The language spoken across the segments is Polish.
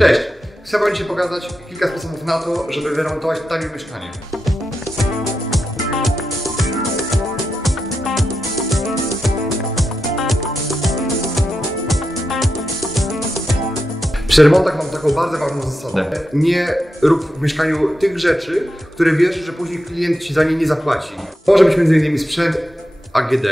Cześć! Chcę Wam dzisiaj pokazać kilka sposobów na to, żeby wyremontować tanie mieszkanie. Przy remontach mam taką bardzo ważną zasadę. Nie rób w mieszkaniu tych rzeczy, które wiesz, że później klient Ci za nie nie zapłaci. Może być m.in. sprzęt AGD,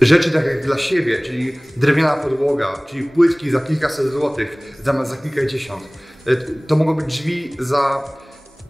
rzeczy tak jak dla siebie, czyli drewniana podłoga, czyli płytki za kilkaset złotych zamiast za kilkadziesiąt. E, To mogą być drzwi za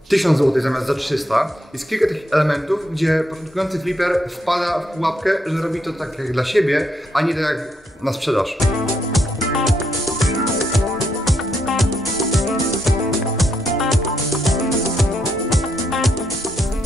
1000 zł zamiast za 300. Jest kilka takich elementów, gdzie początkujący flipper wpada w pułapkę, że robi to tak jak dla siebie, a nie tak jak na sprzedaż.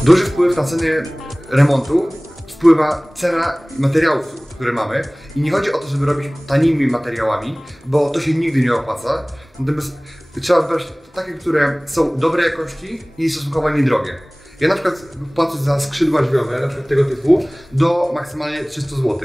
Duży wpływ na ceny remontu wpływa cena materiałów, które mamy. I nie chodzi o to, żeby robić tanimi materiałami, bo to się nigdy nie opłaca. Natomiast trzeba wybrać takie, które są dobrej jakości i stosunkowo niedrogie. Ja na przykład płacę za skrzydła drzwiowe, na przykład tego typu, do maksymalnie 300 zł.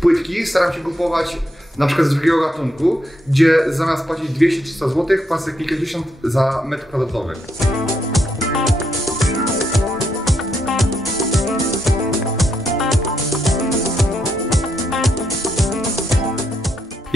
Płytki staram się kupować na przykład z drugiego gatunku, gdzie zamiast płacić 200-300 zł, płacę kilkadziesiąt za metr kwadratowy.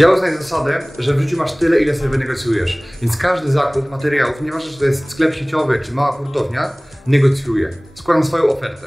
Ja uznaję zasadę, że w życiu masz tyle, ile sobie wynegocjujesz. Więc każdy zakup materiałów, nieważne czy to jest sklep sieciowy, czy mała hurtownia, negocjuję. Składam swoją ofertę.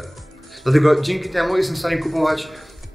Dlatego dzięki temu jestem w stanie kupować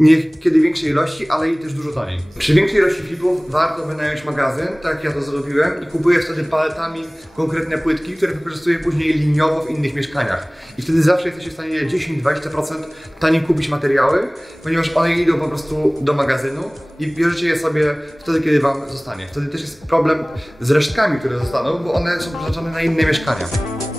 nie kiedy większej ilości, ale i też dużo taniej. Przy większej ilości flipów warto wynająć magazyn, tak jak ja to zrobiłem i kupuję wtedy paletami konkretne płytki, które wykorzystuję później liniowo w innych mieszkaniach. I wtedy zawsze jesteście w stanie 10-20% taniej kupić materiały, ponieważ one idą po prostu do magazynu i bierzecie je sobie wtedy, kiedy Wam zostanie. Wtedy też jest problem z resztkami, które zostaną, bo one są przeznaczone na inne mieszkania.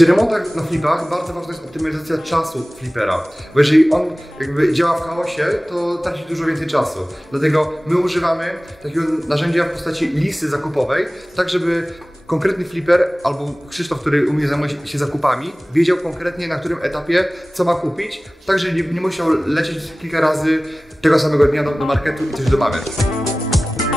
Przy remontach na flipach bardzo ważna jest optymalizacja czasu flipera, bo jeżeli on jakby działa w chaosie, to traci dużo więcej czasu. Dlatego my używamy takiego narzędzia w postaci listy zakupowej, tak żeby konkretny flipper albo Krzysztof, który u mnie zajmuje się zakupami, wiedział konkretnie na którym etapie co ma kupić, tak że nie, nie musiał lecieć kilka razy tego samego dnia do, do marketu i coś domawiać.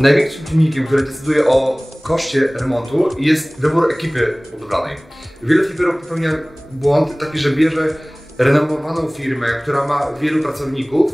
Największym czynnikiem, który decyduje o koszcie remontu jest wybór ekipy budowlanej. Wiele fliperów popełnia błąd taki, że bierze renomowaną firmę, która ma wielu pracowników,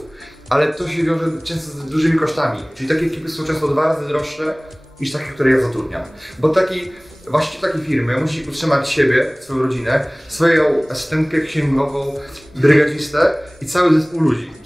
ale to się wiąże często z dużymi kosztami. Czyli takie ekipy są często dwa razy droższe niż takie, które ja zatrudniam. Bo taki właściciel takiej firmy musi utrzymać siebie, swoją rodzinę, swoją asystentkę księgową, brygadzistę i cały zespół ludzi.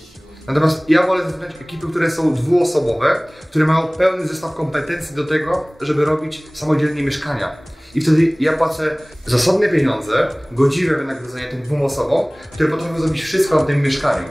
Natomiast ja wolę zatrudniać ekipy, które są dwuosobowe, które mają pełny zestaw kompetencji do tego, żeby robić samodzielnie mieszkania. I wtedy ja płacę zasadne pieniądze, godziwe wynagrodzenie tym dwóm osobom, które potrafią zrobić wszystko w tym mieszkaniu.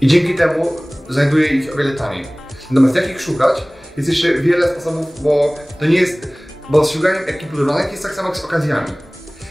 I dzięki temu znajduję ich o wiele taniej. Natomiast jak ich szukać? Jest jeszcze wiele sposobów, bo to nie jest, bo z szukaniem ekip budowlanych jest tak samo jak z okazjami.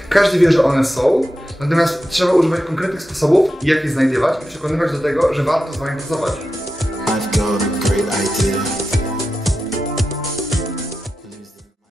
Każdy wie, że one są, natomiast trzeba używać konkretnych sposobów, jak je znajdywać i przekonywać do tego, że warto z Wami pracować.